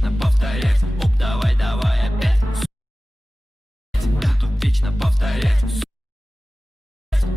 вечно повторять Оп, давай, давай опять Я тут вечно повторять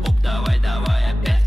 Оп, давай, давай опять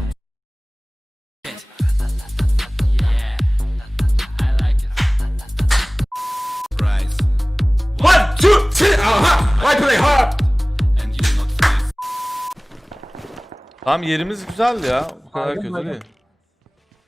yerimiz güzeldi ya. Bu kadar Baygın, kötü değil.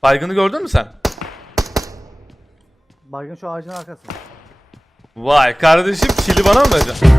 Baygını gördün mü sen? Baygın şu ağacın arkası. Vay kardeşim çili bana mı vereceksin?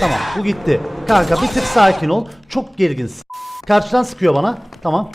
Tamam bu gitti. Kanka bir tık sakin ol. Çok gerginsin. Karşıdan sıkıyor bana. Tamam.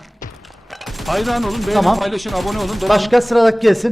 Hayran olun, beğenin, Tamam. paylaşın, abone olun. Başka sıradaki gelsin.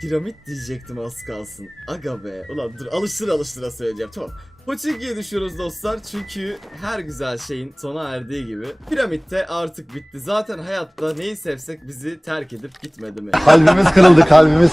Piramit diyecektim az kalsın. Aga be. Ulan dur alıştıra alıştıra söyleyeceğim. Tamam. Pochinki'ye düşüyoruz dostlar çünkü her güzel şeyin sona erdiği gibi piramitte artık bitti. Zaten hayatta neyi sevsek bizi terk edip gitmedi mi? Kalbimiz kırıldı kalbimiz.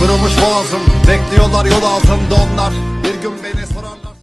Kırılmış boğazım Bekliyorlar yol altında onlar Bir gün beni sorarlar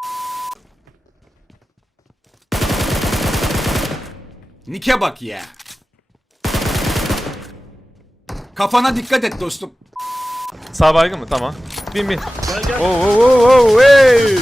Nike bak ya. Kafana dikkat et dostum. Sağ baygın mı? Tamam. Bin bin. Oh oh oh oh hey!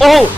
Oh!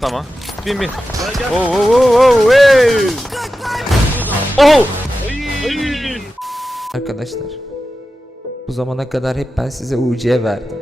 Tamam. Bin bin. Oh oh oh oh hey! Oh! Arkadaşlar. Bu zamana kadar hep ben size UC verdim.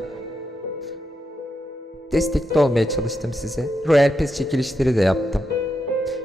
Destekli olmaya çalıştım size. Royal Pass çekilişleri de yaptım.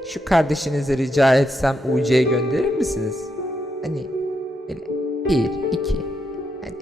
Şu kardeşinize rica etsem UC gönderir misiniz? Hani bir, iki, hani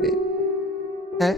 böyle, he?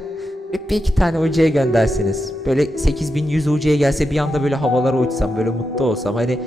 Bir iki tane UC gönderseniz. Böyle 8100 UC'ye gelse bir anda böyle havalara uçsam böyle mutlu olsam hani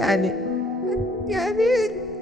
yani yani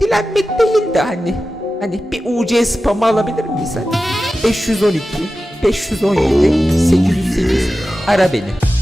dilenmek değil de hani hani bir UC spamı alabilir miyiz hani? 512 517 808 ara beni.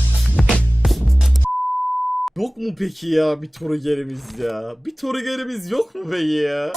Mu peki ya bir torugerimiz ya? Bir torugerimiz yok mu peki ya?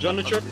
Canı çok.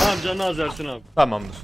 Tamam canı az Ersin abi. Tamamdır.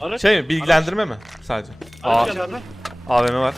Araç. Şey mi? Bilgilendirme mi? Sadece. Aa, Araç. AVM var.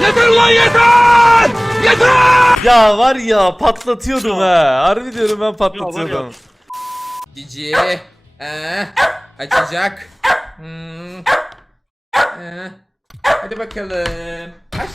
Yeter lan yeter! Yeter! Ya var ya patlatıyordum ha. Harbi diyorum ben patlatıyordum. Cici. Ee, açacak. Hmm. Ee, hadi bakalım. Aç.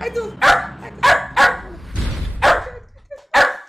Hadi oğlum.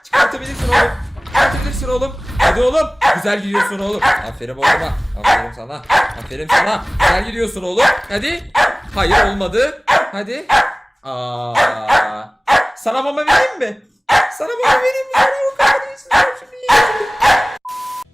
Çıkartabilirsin oğlum. Çıkartabilirsin oğlum. Hadi oğlum. Güzel gidiyorsun oğlum. Aferin oğluma. Aferin sana. Aferin sana. Güzel gidiyorsun oğlum. Hadi. Hayır olmadı. Hadi. Aa. Sana mama vereyim mi? Sana mama vereyim mi? O kadar iyisin.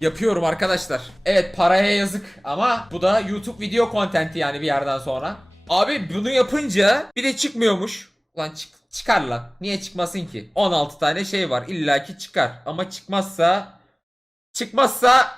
Yapıyorum arkadaşlar. Evet paraya yazık ama bu da YouTube video kontenti yani bir yerden sonra. Abi bunu yapınca bir de çıkmıyormuş. Ulan çık çıkar lan. Niye çıkmasın ki? 16 tane şey var. illaki çıkar. Ama çıkmazsa çıkmazsa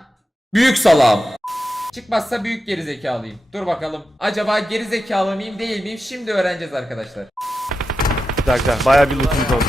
büyük salam. Çıkmazsa büyük gerizekalıyım. Dur bakalım. Acaba gerizekalı mıyım değil miyim? Şimdi öğreneceğiz arkadaşlar. Güzel güzel. Bayağı bir lootumuz oldu.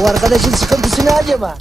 Bu arkadaşın sıkıntısı ne acaba?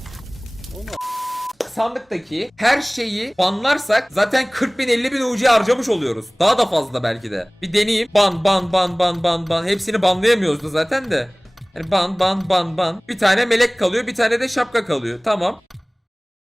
sandıktaki her şeyi banlarsak zaten 40 bin 50 bin UC harcamış oluyoruz. Daha da fazla belki de. Bir deneyeyim. Ban ban ban ban ban ban. Hepsini banlayamıyoruz da zaten de. Yani ban ban ban ban. Bir tane melek kalıyor bir tane de şapka kalıyor. Tamam.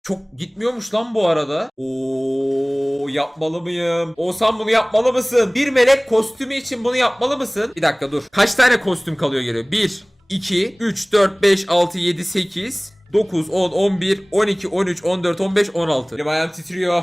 Çok gitmiyormuş lan bu arada. Oo yapmalı mıyım? Olsam bunu yapmalı mısın? Bir melek kostümü için bunu yapmalı mısın? Bir dakika dur. Kaç tane kostüm kalıyor geliyor? 1 2 3 4 5 6 7 8 9 10 11 12 13 14 15 16. Elim ayağım titriyor.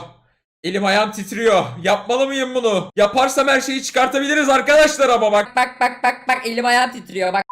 Elim ayağım titriyor. Yapmalı mıyım bunu? Yaparsam her şeyi çıkartabiliriz arkadaşlar ama bak. Bak bak bak bak elim ayağım titriyor bak.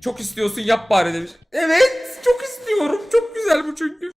Çok istiyorsun yap bari demiş. Evet çok istiyorum. Çok güzel bu çünkü.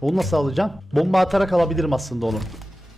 Onu nasıl alacağım? Bomba atarak alabilirim aslında onu.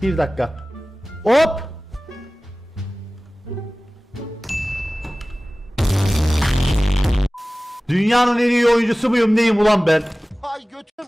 Bir dakika. Hop! Dünyanın en iyi oyuncusu muyum neyim ulan ben? Ay götüm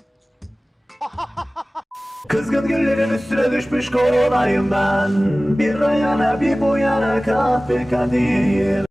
Kızgın güllerin üstüne düşmüş koronayım ben Bir o yana bir bu yana kahpe kadir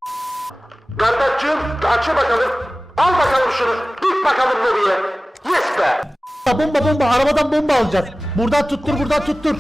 Kardeşim açı bakalım. Al bakalım şunu. Git bakalım nereye. Yes be. Bomba bomba arabadan bomba alacağız Buradan tuttur buradan tuttur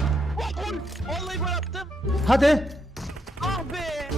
Hadi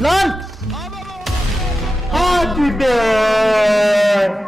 Lan Hadi be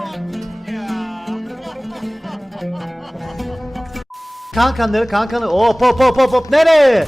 Kankanları kankanı hop hop hop hop hop nereye?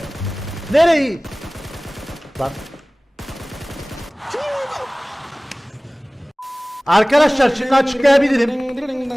Nereye? Lan. Arkadaşlar şimdi açıklayabilirim.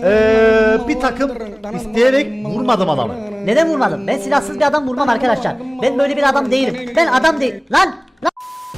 Ee, bir takım isteyerek vurmadım adamı. Neden vurmadım? Ben silahsız bir adam vurmam arkadaşlar. Ben böyle bir adam değilim. Ben adam değil. Lan! Lan!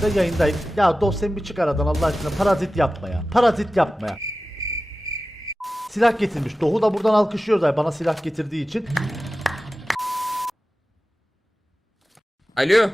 Da yayındayım. Ya dosyamı bir çıkar aradan Allah aşkına parazit yapma ya. Parazit yapma ya. Silah getirmiş. Doğu da buradan alkışlıyor da bana silah getirdiği için. Alo.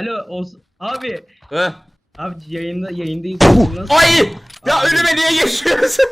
Alo Oz abi. Heh. Abi yayında yayındayız. Ay! Ya önüme niye geçiyorsun?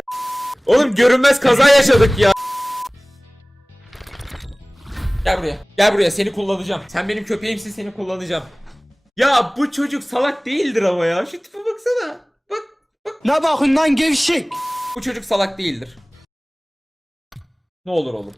Oğlum görünmez kaza yaşadık ya. Gel buraya. Gel buraya seni kullanacağım. Sen benim köpeğimsin seni kullanacağım. Ya bu çocuk salak değildir ama ya. Şu tipe baksana. Bak. Ne bakın lan gevşek? Bu çocuk salak değildir. Ne olur oğlum.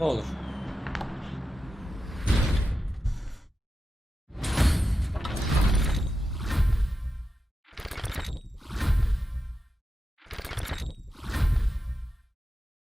Ne olur.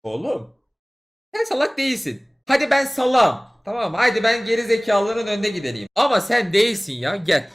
Oğlum. Sen salak değilsin. Hadi ben salam. Tamam? Hadi ben geri zekalının önüne gidelim. Ama sen değilsin ya. Gel.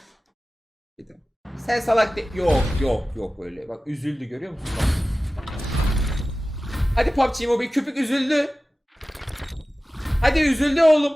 Gidelim. Sen salak de... Yok yok yok öyle. Bak üzüldü görüyor musun? Bak. Hadi PUBG Mobile köpük üzüldü. Hadi üzüldü oğlum.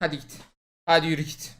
Hadi git. Hadi yürü git.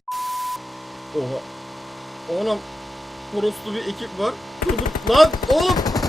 Oha. Oğlum. Toroslu bir ekip var. Dur dur. Lan oğlum.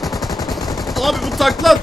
Abi bu taklat.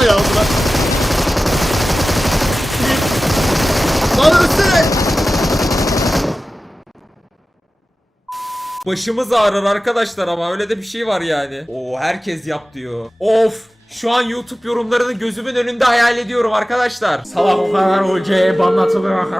Ay ağzına. Lan ölsene. Başımız ağrır arkadaşlar ama öyle de bir şey var yani. Oo herkes yap diyor. Of şu an YouTube yorumlarını gözümün önünde hayal ediyorum arkadaşlar. Salak o kadar hocaya anlatılıyor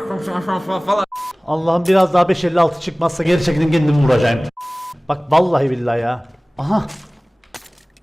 falan. Allah'ım biraz daha 556 çıkmazsa geri çekilin kendimi vuracağım. Bak vallahi billahi ya. Aha.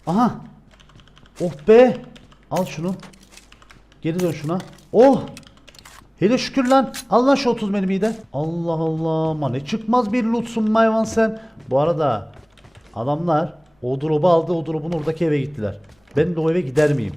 Aha. Oh be. Al şunu. Geri dön şuna. Oh. Hele şükür lan. Al lan şu 30 benim iyi de. Allah Allah. Ma ne çıkmaz bir lootsun mayvan sen. Bu arada adamlar o drop'u aldı. O drop'un oradaki eve gittiler. Ben de o eve gider miyim?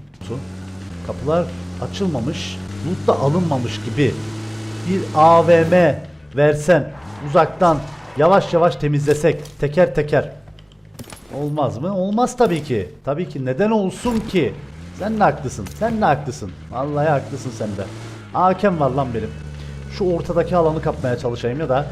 Kapılar açılmamış. Loot da alınmamış gibi. Bir AVM versen uzaktan yavaş yavaş temizlesek teker teker. Olmaz mı? Olmaz tabii ki. Tabii ki neden olsun ki? Sen de haklısın. Sen de haklısın. Vallahi haklısın sen de. Hakem var lan benim. Şu ortadaki alanı kapmaya çalışayım ya da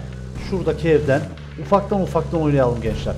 şuradaki evden ufaktan ufaktan oynayalım gençler.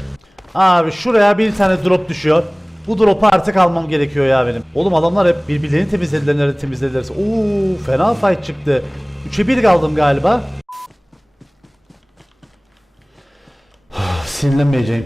Abi şuraya bir tane drop düşüyor. Bu drop'u artık almam gerekiyor ya benim. Oğlum adamlar hep birbirlerini temizlediler nerede temizlediler. Oo fena fight çıktı. 3'e 1 kaldım galiba. Sinirlenmeyeceğim.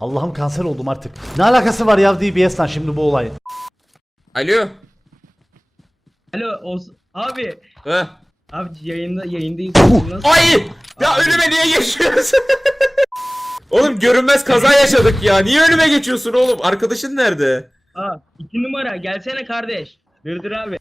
Allah'ım kanser oldum artık. Ne alakası var ya DBS'den şimdi bu olayın? Alo. Alo Oz abi. Heh. Abi yayında yayındayız. Ay! Ya önüme niye geçiyorsun? oğlum görünmez kaza yaşadık ya. Niye önüme geçiyorsun oğlum? Arkadaşın nerede? Aa iki numara gelsene kardeş. Dur abi.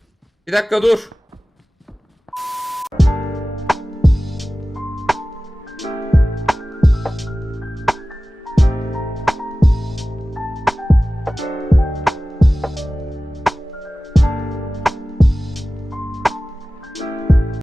Bir dakika dur.